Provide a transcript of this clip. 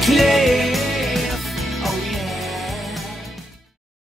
clay.